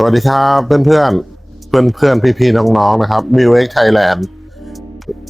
สวัสดีครับเพื่อนเพื่อนเพื่อนเพื่อนๆพี่ๆน้องๆนะครับมิวเอ็กไทยแลนด์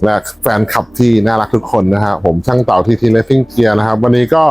และแฟนคลับที่น่ารักทุกคนนะฮะผมช่างเต่าทีทีเลสซิ่งเกียร์นะครับ วันนี้ก็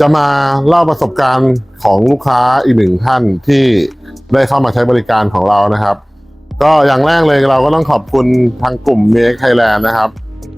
จะมาเล่าประสบการณ์ของลูกค้าอีกหนึ่งท่านที่ได้เข้ามาใช้บริการของเรานะครับ ก็อย่างแรกเลยเราก็ต้องขอบคุณทางกลุ่มมิวเอ็กไทยแลนด์นะครับ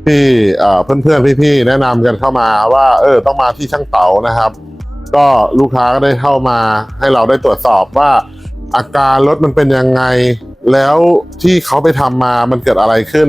ที่เอ่อเพื่อนๆพี่ๆแนะนำกันเข้ามาว่า เออต้องมาที่ช่างเต๋านะครับ ก็ลูกค้าก็ได้เข้ามาให้เราได้ตรวจสอบว่า อาการรถมันเป็นยังไง แล้วที่เขาไปทำมามันเกิดอะไรขึ้น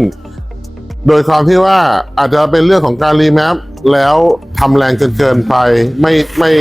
โดยความที่ว่าอาจจะเป็นเรื่องของการรีแมปแล้วทำแรงจนเกินไป ไม่ไม่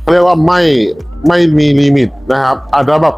เขาเรียกว่าไม่ไม่มีลิมิตนะครับ อาจจะแบบ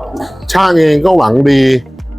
ช่างเองก็หวังดี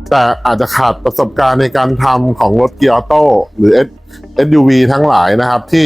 แต่อาจจะขาดประสบการณ์ในการทำของรถเกียร์ออโต้หรือ S SUV ทั้งหลายนะครับ ที่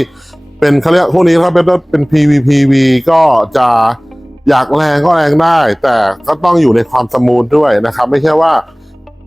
เป็นเขาเรียกพวกนี้เขาเป็นรถเป็น PVPV ก็จะ อยากแรงก็แรงได้ แต่ก็ต้องอยู่ในความสมูทด้วยนะครับ ไม่ใช่ว่า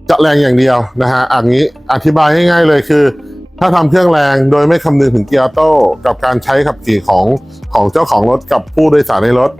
จะแรงอย่างเดียวนะฮะอันนี้อธิบายง่ายๆเลยคือ ถ้าทำเครื่องแรงโดยไม่คำนึงถึงเกียร์โต้กับการใช้ขับขี่ของของเจ้าของรถกับผู้โดยสารในรถ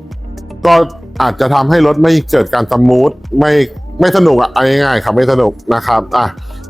ก็อาจจะทำให้รถไม่เกิดการสมูทไม่ไม่สนุกอะเอาง่ายๆครับไม่สนุกนะครับอะ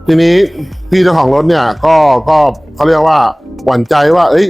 ทีนี้พี่เจ้าของรถเนี่ยก็ก็เขาเรียกว่าหวั่นใจว่า เอ้ย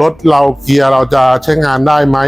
รถเราเกียร์เราจะใช้งานได้ไหม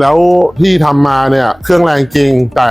แล้วที่ทำมาเนี่ยเครื่องแรงจริงแต่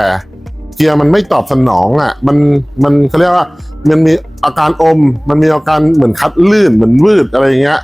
เกียร์มันไม่ตอบสนองอะมันมันเขาเรียกว่ามันมีอาการอม มันมีอาการเหมือนคัดลื่นเหมือนวืดอะไรเงี้ย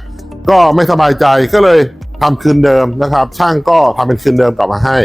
ก็ไม่สบายใจก็เลยทำคืนเดิมนะครับ ช่างก็ทำเป็นคืนเดิมกลับมาให้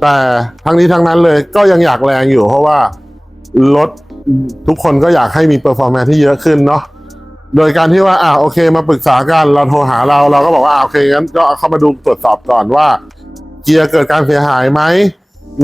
แต่ทั้งนี้ทั้งนั้นเลยก็ยังอยากแรงอยู่ เพราะว่ารถทุกคนก็อยากให้มีเปอร์ฟอร์แมนที่เยอะขึ้นเนาะโดยการที่ว่าอ่าโอเคมาปรึกษากันเราโทรหาเราเราก็บอกว่าอ่าโอเคงั้นก็เข้ามาดูตรวจสอบก่อนว่า เกียร์เกิดการเสียหายไหม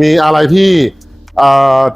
มีอะไรที่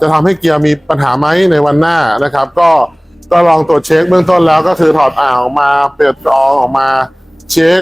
จะทำให้เกียร์มีปัญหาไหมในวันหน้านะครับ ก็ก็ลองตรวจเช็คเบื้องต้นแล้วก็คือถอดอ่างออกมาเปิดกรองออกมาเช็ค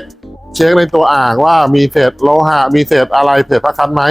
เช็คในตัวอ่างว่ามีเศษโลหะ มีเศษอะไรเศษพระคันไหม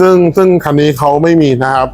ซึ่งซึ่งคันนี้เขาไม่มีนะครับ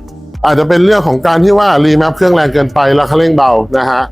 อาจจะเป็นเรื่องของการที่ว่ารีแมปเครื่องแรงเกินไปแล้วคันเร่งเบานะฮะ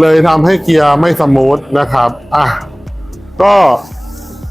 เลยทำให้เกียร์ไม่สมูทนะครับอะก็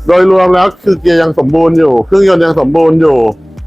โดยรวมแล้วคือเกียร์ยังสมบูรณ์อยู่ เครื่องยนต์ยังสมบูรณ์อยู่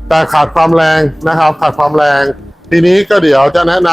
แต่ขาดความแรงนะครับ ขาดความแรง ทีนี้ก็เดี๋ยวจะแนะน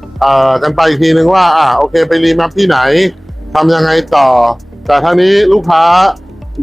ำกันไปอีกทีนึงว่าอะโอเค ไปรีแมปที่ไหนทำยังไงต่อ แต่ท่านี้ลูกค้า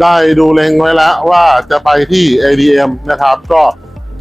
ได้ดูเลงไว้แล้วว่าจะไปที่ ADM นะครับ ก็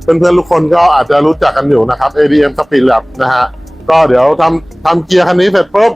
เพื่อนๆทุกคนก็อาจจะรู้จักกันอยู่นะครับ ADM Speed Lab นะฮะก็เดี๋ยวทำทำเกียร์คันนี้เสร็จปุ๊บ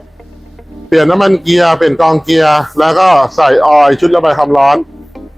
เปลี่ยนน้ำมันเกียร์เปลี่ยนกองเกียร์ แล้วก็ใส่ออยชุดระบายความร้อน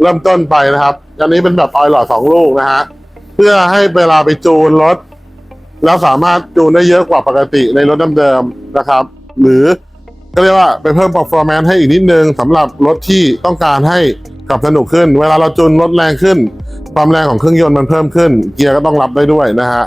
เริ่มต้นไปนะครับ อันนี้เป็นแบบออยล์หลอดสองลูกนะฮะ เพื่อให้เวลาไปจูนรถ แล้วสามารถจูนได้เยอะกว่าปกติในรถเดิมๆนะครับ หรือก็เรียกว่าไปเพิ่ม performance ให้อีกนิดนึงสำหรับรถที่ต้องการให้ขับสนุกขึ้น เวลาเราจูนรถแรงขึ้น ความแรงของเครื่องยนต์มันเพิ่มขึ้น เกียร์ก็ต้องรับได้ด้วยนะฮะ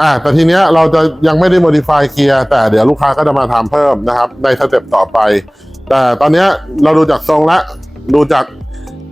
อ่าแต่ทีเนี้ยเราจะยังไม่ได้ modify เกียร์แต่เดี๋ยวลูกค้าก็จะมาทำเพิ่มนะครับ ในสเต็ปต่อไป แต่ตอนเนี้ยเราดูจากทรงและดูจาก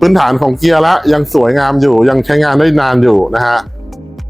พื้นฐานของเกียร์ล้วยังสวยงามอยู่ยังใช้งานได้นานอยู่นะฮะ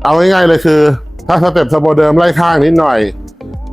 เอาง่ายๆเลยคือ ถ้าสเต็ปสโบเดิมไล่ข้างนิดหน่อย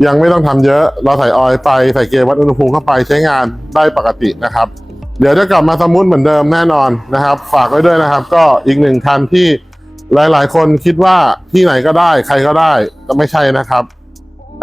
ยังไม่ต้องทำเยอะเราใส่ออยล์ไปใส่เกียร์วัดอุณหภูมิเข้าไปใช้งานได้ปกตินะครับ เดี๋ยวจะกลับมาสมูทเหมือนเดิมแน่นอนนะครับ ฝากไว้ด้วยนะครับ ก็อีกหนึ่งคันที่หลายๆ คนคิดว่าที่ไหนก็ได้ใครก็ได้ก็ไม่ใช่นะครับ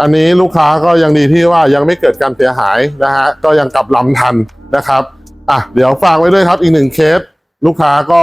อันนี้ลูกค้าก็ยังดีที่ว่ายังไม่เกิดการเสียหายนะฮะก็ยังกลับลำทันนะครับ อะเดี๋ยวฝากไว้ด้วยครับอีกหนึ่งเคสลูกค้าก็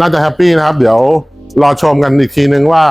น่าจะแฮปปี้นะครับ เดี๋ยวรอชมกันอีกทีนึงว่า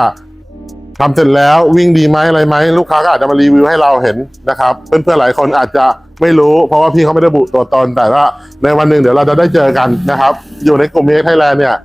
ทำเสร็จแล้ววิ่งดีไหมอะไรไหมลูกค้าก็อาจจะมารีวิวให้เราเห็นนะครับ เพื่อนๆหลายคนอาจจะไม่รู้เพราะว่าพี่เขาไม่ได้บุตัวตนแต่ว่าในวันหนึ่งเดี๋ยวเราจะได้เจอกันนะครับ อยู่ในกลุ่มเอ็กไทยแลนด์เนี่ย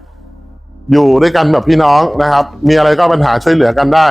อยู่ด้วยกันแบบพี่น้องนะครับ มีอะไรก็ปัญหาช่วยเหลือกันได้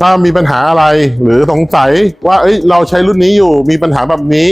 ถ้ามีปัญหาอะไรหรือสงสัยว่าเอ้ยเราใช้รุ่นนี้อยู่มีปัญหาแบบนี้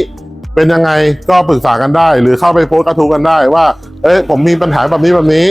เป็นยังไงก็ปรึกษากันได้ หรือเข้าไปโพสต์กระทู้กันได้ว่า เอ้ยผมมีปัญหาแบบนี้แบบนี้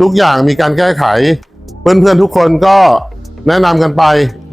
ทุกอย่างมีการแก้ไข เพื่อนๆทุกคนก็แนะนำกันไป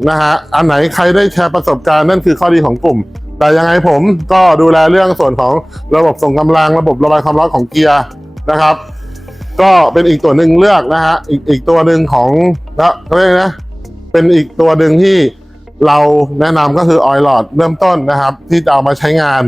นะฮะ อันไหนใครได้แชร์ประสบการณ์นั่นคือข้อดีของกลุ่ม แต่ยังไงผมก็ดูแลเรื่องส่วนของระบบส่งกำลังระบบระบายความร้อนของเกียร์นะครับ ก็เป็นอีกตัวหนึ่งเลือกนะฮะ อีกอีกตัวหนึ่งของนะเรียกนะ เป็นอีกตัวหนึ่งที่เราแนะนำก็คือออยล์หลอดเริ่มต้นนะครับ ที่จะเอามาใช้งาน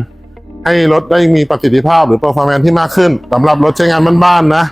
ให้รถได้มีประสิทธิภาพหรือ performance ที่มากขึ้นสำหรับรถใช้งานบ้านๆนะ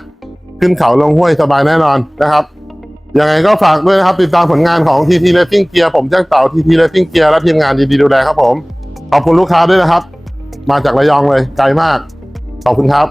ขึ้นเขาลงห้วยสบายแน่นอนนะครับยังไงก็ฝากด้วยนะครับ ติดตามผลงานของ TT Racing Gear ผมแจ้งเต่า TT Racing Gear และทีมงานดีๆดูแลครับผม ขอบคุณลูกค้าด้วยนะครับ มาจากระยองเลยไกลมาก ขอบคุณครับ